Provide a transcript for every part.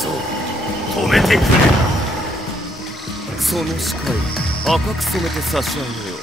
そう止めてくれ。その視界赤く染めて差し上げよう。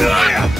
Yeah!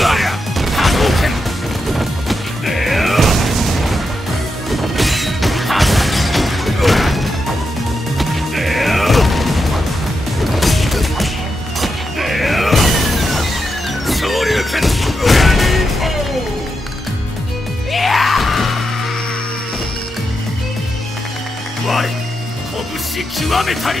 し極めたり。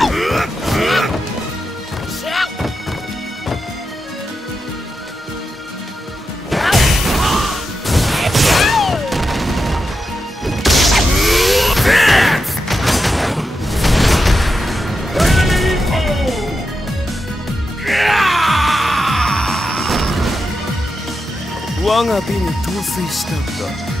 我が美に陶酔したか Pull